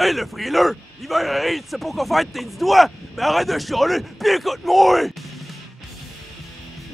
Hey le frileux! L'hiver arrive, tu sais pas quoi faire de tes doigts! Mais arrête de chialer, pis écoute-moi!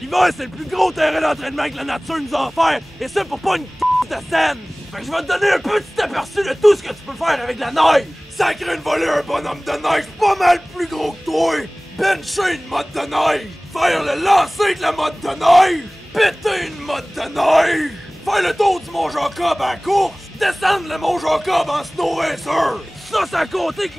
L'hiver, c'est le plus gros terrain d'entraînement que la nature nous a offert, et ça pour pas une de scène! Fait que je vais te donner un petit aperçu de tout ce que tu peux faire avec la neige! Sacrer une un bonhomme de neige pas mal plus gros que toi! Bencher une mode de neige! Faire le lancer de la mode de neige! Péter une mode de neige! Faire le tour du Mont Jacob en course! Descendre le Mont Jacob en snow racer! Ça, à compter que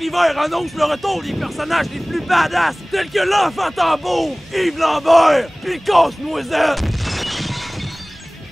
l'hiver annonce le retour des personnages les plus badass, tels que l'enfant tambour, Yves Lambert, le casse-noisette!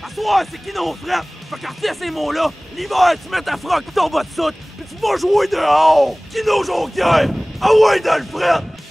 À soir, c'est qui nos frappes? Fait à ces mots-là, l'hiver, tu mets ta froc ton bas de soute, pis tu vas jouer dehors! Kino Joker! Ah ouais, dans!